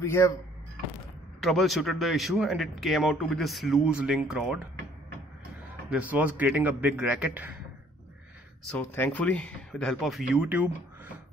we have troubleshooted the issue and it came out to be this loose link rod. This was creating a big racket. So thankfully with the help of YouTube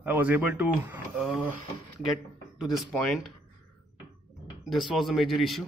I was able to uh, get to this point. This was the major issue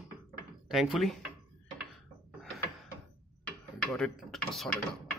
thankfully. Got it sorted out.